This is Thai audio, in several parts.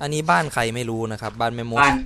อันนี้บ้านใครไม่รู้นะครับ บ้านแม่มดบ้าน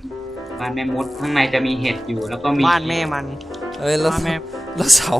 บ้านแม่มดข้างในจะมีเห็ดอยู่แล้วก็มีบ้านแม่มัน เอ้ยแล้วบ้านแม่แล้วเสา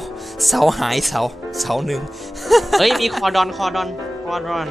เสาหายเสาเสาหนึ่งเฮ้ยมีคอดอนคอดอนคอดอน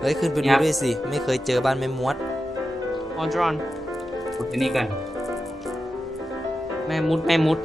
เฮ้ยขึ้นไปดูด้วยสิไม่เคยเจอบ้านแม่มดคอดอนขุดที่นี่ก่อนแม่มุดแม่มุด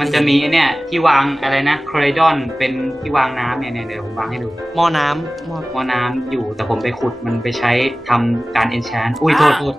มันจะมีไอ้เนี่ยที่วางอะไรนะคอริดอนเป็นที่วางน้ำเนี่ยเนี่ยเดี๋ยวผมวางให้ดูหม้อน้ำหม้อหม้อน้ำอยู่แต่ผมไปขุดมันไปใช้ทำการเอนชานอุ้ยโทษโทษ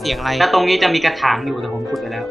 เสียงอะไรแล้วตรงนี้จะมีกระถางอยู่แต่ผมขุดไปแล้ว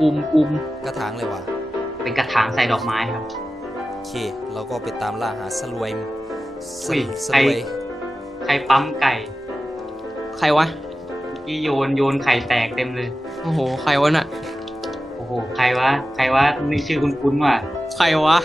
อุมอุมกระถางเลยว่ะเป็นกระถางใส่ดอกไม้ครับ โอเค เราก็ไปตามล่าหาสลวยสอุ้ยสใครลวยใครปั๊มไก่ใครวะ ที่โยนโยนไข่แตกเต็มเลย โอ้โห ใครวะน่ะโอ้โห ใครวะ ใครวะนี่ชื่อคุณคุ้นๆว่ะ ใครวะ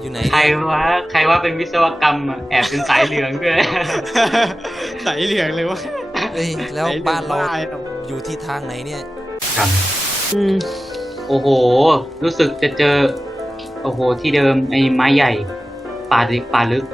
อยู่ไหน ใครวะ ใครวะเป็นวิศวกรรมอะแอบเป็นสายเหลืองด้วย ใส่เหลืองเลยวะ เอ้ย แล้วใส่หลืองบ้านเราได้หรออยู่ที่ทางไหนเนี่ยครับอืมโอ้โห รู้สึกจะเจอ โอ้โห ที่เดิมไอ้ไม้ใหญ่ ป่าลึกป่าลึก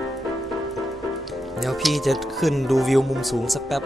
เดี๋ยวพี่จะขึ้นดูวิวมุมสูงสักแป๊บ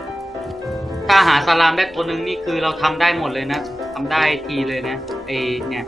ถ้าหาสลามได้ตัวหนึ่งนี่คือเราทำได้หมดเลยนะทำได้ทีเลยนะไอเนี่ย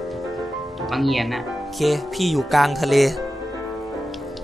บางเหียนนะโอเค พี่อยู่กลางทะเล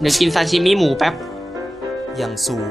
เดี๋ยวกินซาชิมิหมูแป๊บ อย่างสูง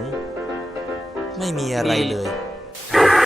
ไม่มีอะไรเลย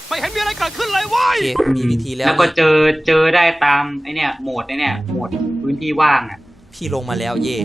ไม่เห็นมีอะไรเกิดขึ้นเลยเว้ยโอเคมีวิธีแล้วแล้วก็นี่เจอเจอได้ตามไอเนี่ยโหมดไอเนี่ยโหมดพื้นที่ว่างอะพี่ลงมาแล้วเย่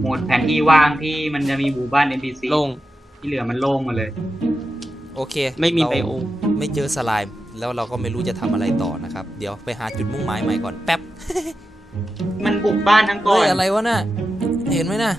โหมดแผนที่ว่างที่มันจะมีหมู่บ้าน NPC โล่งที่เหลือมันโล่งหมาเลย โอเคไม่มีเราไบโอมไม่เจอสไลม์แล้วเราก็ไม่รู้จะทำอะไรต่อนะครับ เดี๋ยวไปหาจุดมุ่งหมายใหม่ก่อนแป๊บ มันบุกบ้านทั้งก้อเฮ้ยนอะไรวะน่ะ เห็นไหมน่ะ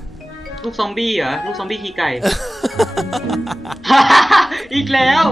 ลูกซอมบี้เหรอ ลูกซอมบี้ขี่ไก่ อีกแล้ว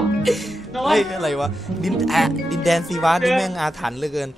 โน้เฮ้ยยอะไรวะ ดินอะดินแดนซีวาสนี่แม่งอาถรรพ์เหลือเกิน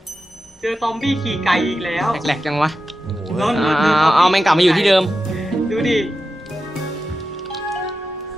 เจอซอมบี้ขี่ไก่อีกแล้ว แหลกๆจังวะโอ้โหโน้นเอาเอาเอาแมงกลับมาอยู่ที่เดิม ดูดิ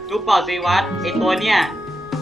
รู้เปล่าสิวัดไอตัวเนี้ย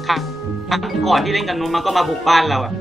ครั้งครั้งก่อนที่เล่นกันนู้นมันก็มาบุกบ้านเราอะ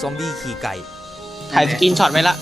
ซอมบี้ขี่ไก่ ถ่ายสกินช็อตไว้ละ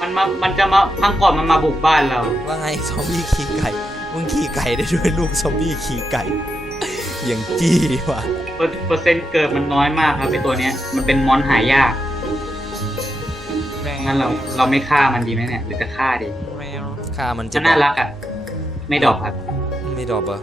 มันมา มันจะมาครั้งก่อนมันมาบุกบ้านเรา ว่าไงซอมบี้ขี่ไก่ มึงขี่ไก่ได้ด้วยลูกซอมบี้ขี่ไก่ อย่างจี้ว่ะ เปอร์เปอร์เซ็นต์เกิดมันน้อยมากครับไอตัวเนี้ย มันเป็นมอนหายากแรงงั้นเราเราไม่ฆ่ามันดีไหมเนี่ยหรือจะฆ่าดีแรงค่ามันจะจะน่ารักอะไม่ดรอกครับ ไม่ดรอปเหรอ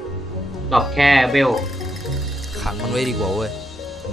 ดรอกแค่เวล ขังมันไว้ดีกว่าเว้ย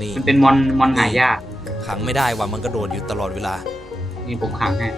นี่มันเป็นมอนมอนหายากขังไม่ได้ว่ะมันกระโดดอยู่ตลอดเวลา นี่ผมขังให้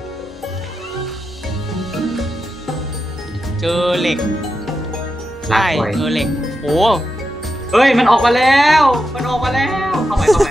เจอเหล็กลาใช่กไว้เจอเหล็กโอ้เฮ้ยมันออกมาแล้ว มันออกมาแล้วเข้าไปเข้าไป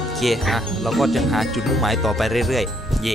โอเคฮะเราก็จะหาจุดมุ่งหมายต่อไปเรื่อยๆ เย่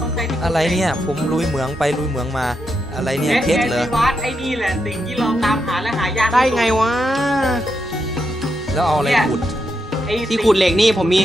ต้องใช้ที่อะไรเนี่ย ผมลุยเหมืองไปลุยเหมืองมา อะไรเนี่ยเอสเพชรเหรอเอสวัดไอ้นี่แหละสิ่งที่เราตามหาและหายากได้ไงวะ แล้วเอาอะไรขุดไอ้ที่ขุดเหล็กนี่ผมมี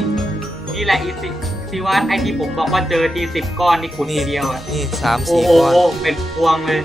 นี่แหละอีสิสิวัดไอ้ที่ผมบอกว่าเจอทีสิบก้อนนี่ขุดนี่ทีเดียวอะนี่สามโอ้สี่โหก้อนเป็นพวงเลย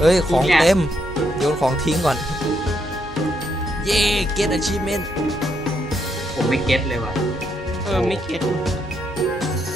เอ้ยของเนี่ยเต็มโยนของทิ้งก่อน เย่ get achievement ผมไม่เก็ตเลยว่ะเออไม่เก็ต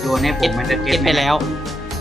โยนให้ผมมันจะเก็เก็ตตไปแล้ว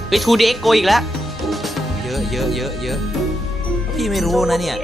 เฮ้ยทูดีเอ็กโกอีกแล้ว เยอะเยอะเยอะเยอะพี่ไม่รู้นะเนี่ย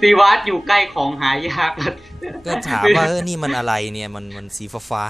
สิวัดอยู่ใกล้ของหายาก ก็ถามว่าเออนี่มันอะไรเนี่ยมันมันสีฟ้าฟ้า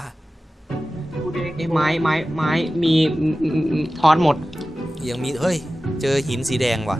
ไอ้ไม้ไม้ไม้มีอืมอืมอืมทอดหมดๆยังมีเฮ้ย เจอหินสีแดงว่ะ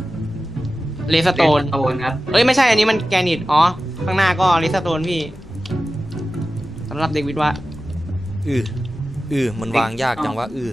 เลสโตนโตนครับเอ้ยไม่ใช่อันนี้มันแกรนิตอ๋อข้างหน้าก็เลสโตนพี่สำหรับเด็กวิทย์วะอืออือมันวางยากจังวะอือ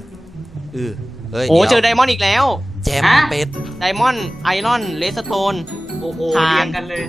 อือ เฮ้ยโอ้เจดี๋อยวไดมอนด์อีกแล้ว แจมเป็ดไดมอนด์ไอรอนเลสโตน โอ้โหทานเรียงกันเลย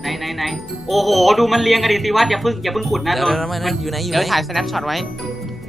ไหนไหนไหนโอ้โห ดูมันเรียงกันดิสิวัดอย่าเพิ่งอย่าเพิ่งขุดนะเดี๋ยวนนท์เดี๋ยวไม่มันะนอยู่ไหนอยู่เดี๋ไหยวนถ่ายสแนปช็อตไว้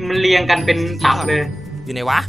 มันเรียงกันเป็นตับเลยอยู่ไหนวะ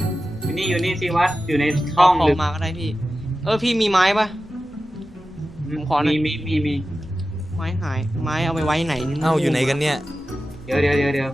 อยู่นี่อยู่นี่สิวัดอยู่ในห้ห้อองงขอหรืงอมาก็ได้พี่ เออพี่มีไม้ปะ ผมขอหน่มีอยมีมีมีไม้หาย ไม้เอาไปไว้ไหนเอ้าอยู่ไหนกันเนี่ยเดี๋ยวเดี๋ยวเดี๋ยวเดี๋ยว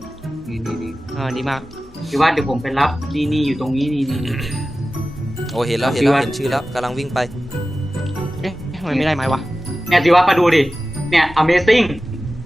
นี่นี่นี่เออดีมาก สิวัดเดี๋ยวผมไปรับนี่นี่อยู่ตรงนี้นี่นี่นี่โอ้เห็นแล้วเห็นแล้วพี่ว่าเห็นชื่อแล้วกำลังวิ่งไป เอ๊ะทำไมไม่ได้ไม้วะ เนี่ยสิวัดมาดูดิ เนี่ย Amazing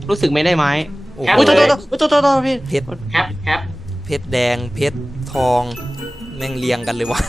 รู้สึกไม่ได้ไม้โอ้แคปโห อุ้ยโตเลโตยโตโตโตโตพี่เพชร แคปแคปเพชรแดง เพชรทอง แม่งเรียงกันเลยวะ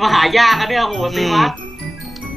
มาหายากกันเนี่ยโหสิวัด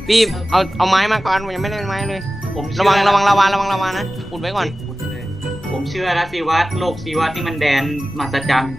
พี่เอาเอาไม้มาก่อนผมยังไม่ได้ไม้เลย ผมเชื่อระวังระวังระวังระวังระวังนะอุดไว้ก่อน ผมเชื่อแล้วสิวัตโลกสิวัตนี่มันแดนมหัศจรรย์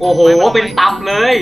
โอ้โห เป็นตับเลย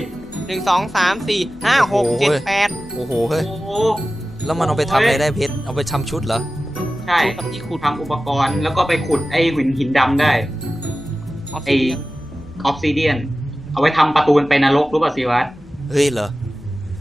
หนึ่งสองสามสี่ห้าหกเจ็ดแปดโอ้โหเฮ้ย โอ้โห แล้วมันเอาไปทำอะไรได้เพชร เอาไปทำชุดเหรอ ใช่กับที่ขุดทำอุปกรณ์ แล้วก็ไปขุดไอ้หินหินดำได้ออฟไอ้ฟิศออฟซิเดียน เอาไว้ทำประตูไปนรกรู้ป่ะสิวัตเฮ้ยเหรอ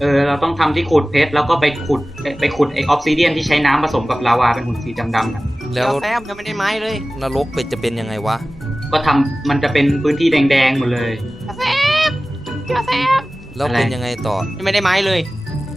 เออ เราต้องทำที่ขุดเพชร แล้วก็ไปขุด ไปขุดไอ้ออฟซิเดียนที่ใช้น้ำผสมกับลาวาเป็นหุ่นสีดำๆอะ แล้แล้ววแซมยังไม่ได้ไม้เลยนรกเป็นจะเป็นยังไงวะ ก็ทำมันจะเป็นพื้นที่แดงๆหมดเลยแล้วเป็นยังไงต่อ ยังไม่ได้ไม้เลย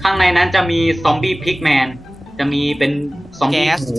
ข้างในนั้นจะมีซอมบี้พิกแมน จะมีเป็นซอมบี้แก๊ส หมู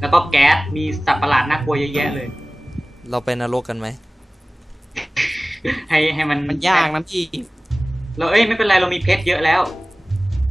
แล้วก็แก๊ส มีสัตว์ประหลาดน่ากลัวเยอะแยะเลย เราไปนรกกันไหม ให้ให้มันมันยากนะพี่เราเอ้ยไม่เป็นไรเรามีเพชรเยอะแล้ว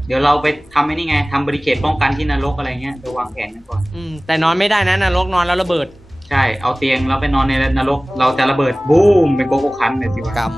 เดี๋ยวเราไปทำไอ้นี่ไงทำบริเคดป้องกันที่นรกอะไรเงี้ยไปวางแผนกันก่อน อืมแต่นอนไม่ได้นะนรกนอนแล้วระเบิดใช่ เอาเตียงเราไปนอนในนรก เราจะระเบิดบูมเป็นโกโก้คันเลยสิวะกรรม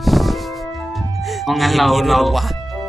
เพราะงั้นเรามีเราด้วยวะ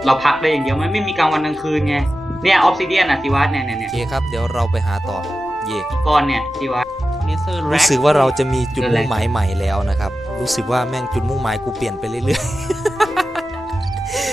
เราพักได้อย่างเดียวมันไม่มีกลางวันกลางคืนไง เนี่ยออฟซิเดียนอะสิวัตเนี่ยเนี่ยโอเนี่ยเคครับ เดี๋ยวเราไปหาต่อ เย่ก้อนเนี่ยสิวัต เนเซอร์แร็รู้กสึกว่าเราจะมีจุดเดินแรมุ่งงหมายใหม่แล้วนะครับ รู้สึกว่าแม่งจุดมุ่งหมายกูเปลี่ยนไปเรื่อย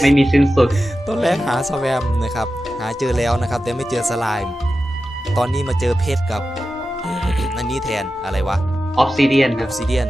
ไม่มีสิ้นสุดๆต้นแรกหาสแวมนะครับ หาเจอแล้วนะครับ แต่ไม่เจอสไลม์ตอนนี้มาเจอเพชรกับ อันนี้แทนอะไรวะออฟซิเดียนอครัอบฟซิเดียน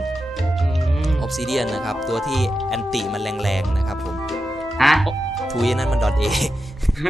อืมออฟซิเดียนนะครับ ตัวที่แอนติมันแรงๆนะครับผมฮะทุยนั่นมันดอทเอ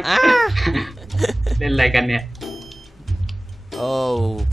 อ่าเล่นอะไรกันเนี่ย โอ้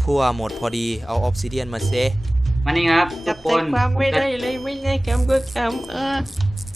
พัวหมดพอดีเอาออฟซิเดียนมาเซมานี่ครับจัทุบกใจคนความไม่ผมจะได้เลยไม่ได้คำก็คำเออ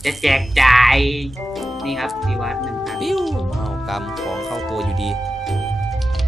จะแจกจ่าย นี่ครับสิวัตหนึ่งพัน ปิ้วเอากำของเข้าตัวอยู่ดี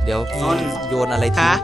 เดี๋ยวพี่นนท์โยนอะไรทิ้ง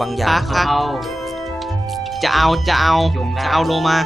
บางอย่างค่ะเอาจะเอาจะเอายุงได้ จะเอาโลมา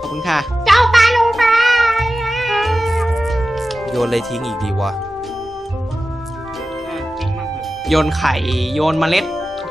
ขอบคุณค่ะโยนอะไรทิ้งอีกดีวะ เออจริงมากเลยโยนไข่ โยนเมล็ด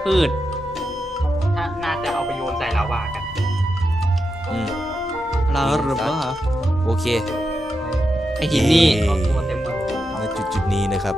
พืช ถ้าน่าจะเอาไปโยนใส่ลาวากัน อืมแล้วหรือเปล่า โอเค ไอหินนี่เอาตัวเต็มหมดณจุดจุดๆนี้นะครับ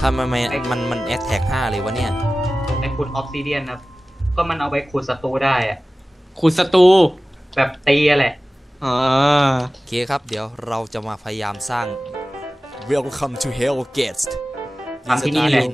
ถ้ามันไม่ไอ้มันมันแอ t แท็กห้าเลยวะเนี่ยในขุดออฟซิเดียนครับ ก็มันเอาไปขุดศัตรูได้อะขุดศัตรูแบบตีอะแหละ อ่าโอเคครับ เดี๋ยวเราจะมาพยายามสร้าง Welcome to Hell Gates ทำที่นี่เลย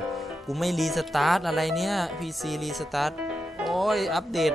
กูไม่รีสตาร์ทอะไรเนี่ย PC รีสตาร์ท โอ้ย อัปเดต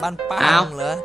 บ้านป้างเหรอ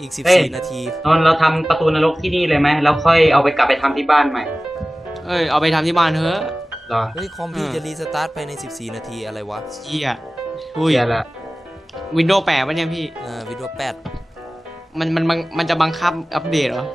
อีก14นาทีนนท์เราทำประตูนรกที่นี่เลยไหมแล้วค่อยเอาไปกลับไปทำที่บ้านใหม่ เอ้ยเอาไปทำที่บ้านเถอะเหรอเฮ้ยคอมพี่อืมจะรีสตาร์ทภายใน 14 นาทีอะไรวะเชี่ยอุ้ยเสียละวินโดว์แปดปะเนี่ยพี่เออวิดีโอแปดมันมันมันมันจะบังคับอัปเดตเหรอ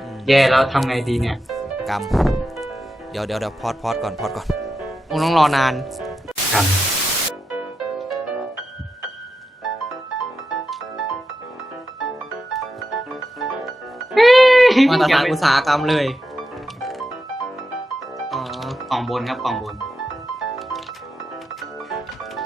อืมแย่แล้วทำไงดีเนี่ยกรรมเดี๋ยวเดี๋ยวเดี๋ยวพอดพอดก่อนพอดก่อนคงต้องรอนานครับมาตรฐานอุตสาหกรรมเลย อ๋อกล่องบนครับกล่องบน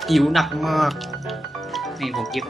ผิวหนักมาก นี่ผมหยิบ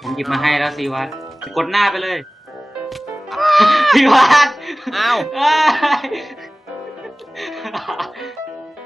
ผมหยิบมาให้แล้วซีวัตกดหน้าไปเลยซีวัตอ้าวเอ้ย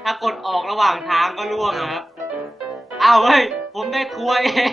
ถ้ากดออกระหว่างทางก็ร่วงนะครับ อ้าวเฮ้ย ผมได้ทัวร์เอง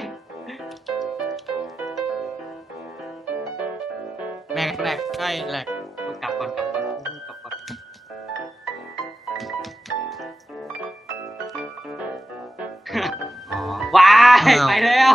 แหลกใช่แหลกกลับก่อนกลับก่อนกลับก่อนอ๋อว้ายไปแล้ว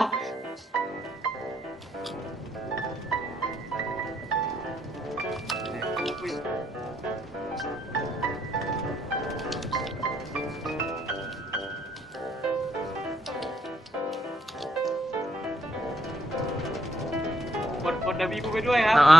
กดกดดับกูไปด้วยครับ อ้า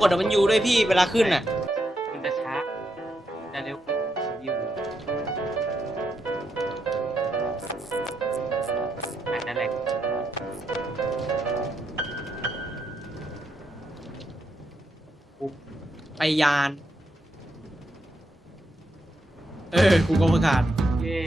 กดมันยูด้วยพี่เวลาขึ้นน่ะ มันจะช้าจะเร็วกว่าอยู่อาจจะแหลกไปยาน เออกูก็ประกาศเย้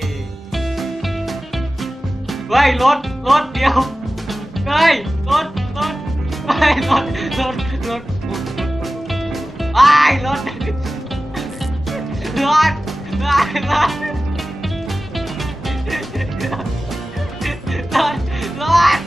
เฮ้ยรถรถเดียวเฮ้ยรถรถเฮ้ยรถรถรถรถ ไอ้ายรถรถไอ้ายรถรถรถ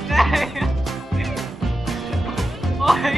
โอ้ย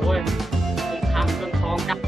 โอ้ยผมทำจนท้องกับ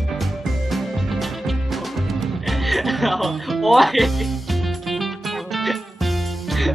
โอ้ย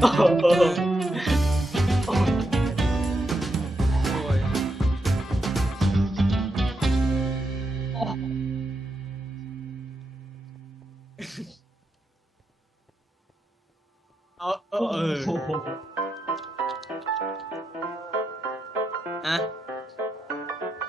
โอ้โห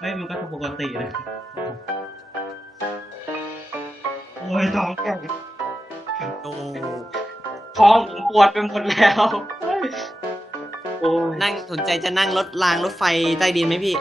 เฮ้ยมันก็ปกติเลย โอ้ยท้องแก่โอ้ท้องผมปวดไปหมดแล้ว โอ้ยนั่งสนใจจะนั่งรถรางรถไฟใต้ดินไหมพี่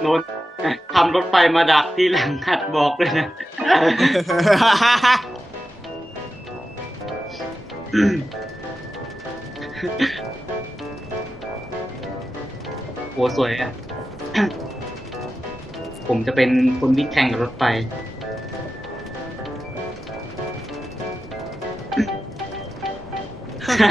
โน้ตทำรถไฟมาดักที่แหลมขัดบอกเลยนะ โหสวยอะ ผมจะเป็นคนวิ่งแข่งกับรถไฟ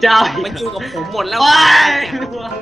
เจ้ามันอยู่กับผมหมดแล้วว้ายล่วง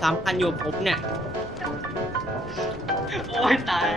สามพันอยู่กับผมเนี่ย โอ้ยตาย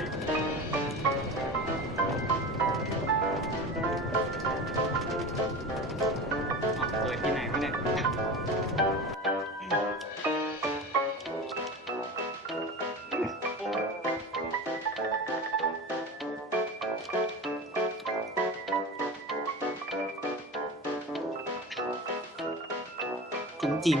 จิ๋มจิ๋ม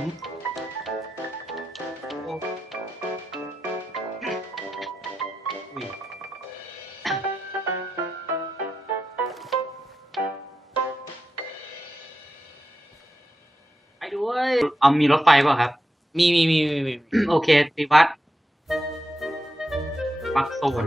อุ้ยไปด้วย เอามีรถไฟเปล่ะครับ มีมีมีมีมีโอเคติวัดปักโซน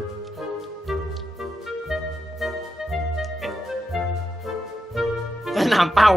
สนามเป้า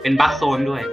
เป็นบัคโซนด้วย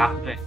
บัคด้วย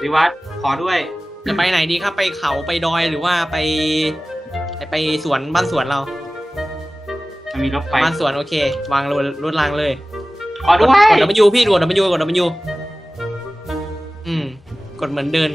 ติวัดขอด้วย จะไปไหนดีครับไปเขาไปดอยหรือว่าไปไป ไปสวนบ้านสวนเรา มันมีรถไฟบ้านสวนโอเค วางรถรถรางเลยขอกดด้วยกดดับยูพี่กดดับยูกดดับยูอืม กดเหมือนเดิน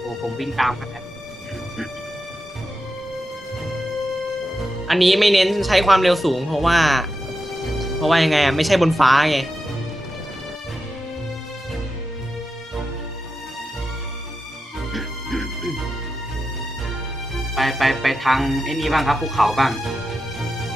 โอ้ผมวิ่งตามกันแล้วอันนี้ไม่เน้นใช้ความเร็วสูงเพราะว่า เพราะว่ายังไงอะไม่ใช่บนฟ้าไงไปไปไปทางไอ้นี่บ้างครับภูเขาบ้าง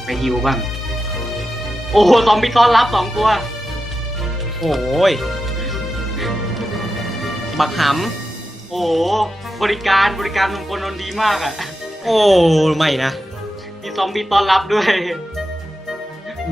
ไปฮิวบ้าง โอ้โหซอมบี้ต้อนรับสองตัว โอ้ยบักหโอ้โหบริการบริการของคนนนดีมากอะำโอ้ไม่นะ มีซอมบี้ต้อนรับด้วย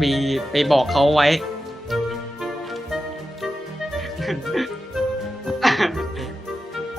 มีไปบอกเขาไว้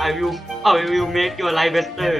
I will I will make your life better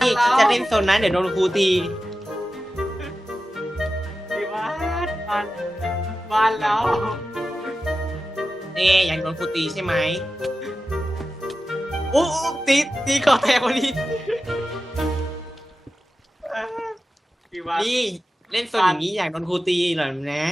นี่จะเล่นโซนนั้นเดี๋ยวโดนครูตี ดีมากไปานบ้านเรานี่อยากโดนครูตีใช่ไหมโอ้โอ้ตีตีก่อนแทนพอดีพี่ว่านี่ เล่นส่วนอย่างนี้อยากโดนครูตีเหรอนะ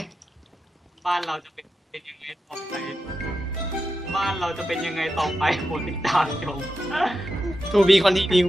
บ้านเราจะเป็นเป็นยังไงต่อไป บ้านเราจะเป็นยังไงต่อไปโปรดติดตามชมทูบีคอนติเนีย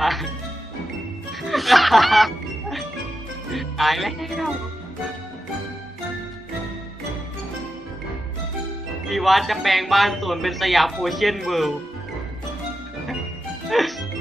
ตายตายแล้วพี่วัดจะแปลงบ้านสวนเป็นสยามโอเชียนเวิลด์เออ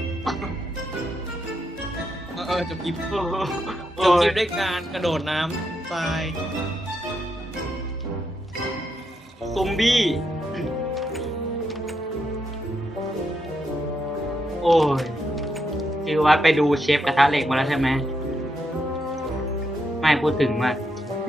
จบคลิปโอ้โหจบคลิปด้วยการกระโดดน้ำตายซอมบี้ โอ้ยพี่วัดไปดูเชฟกระทะเหล็กมาแล้วใช่ไหม ไม่พูดถึงว่า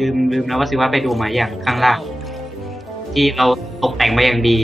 ลืมลืมแล้วว่าสิว่าไปดูมาอย่างข้างล่าง ที่เราตกแต่งมาอย่างดี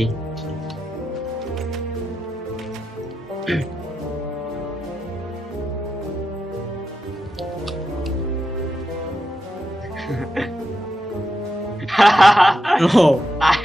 โอ้โหตาย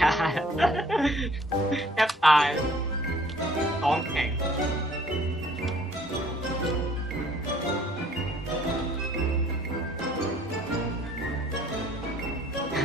แทบตายท้องแข็ง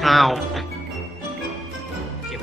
อ้าวเก็บ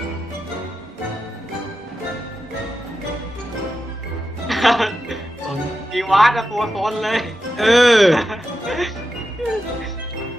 ดีวัดอะตัวตนเลย เออ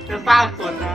จะสร้างสวนน้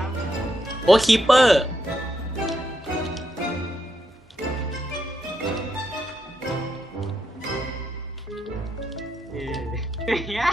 โอ้คีเปอร์ เอ๊ะอย่างเงี้ย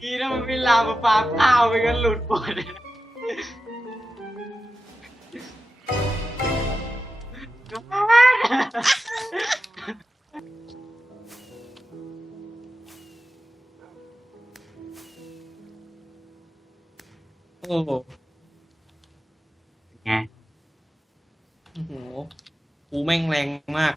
กีถ้ามันไม่ลามมาปาข้าวไปกันหลุดหมด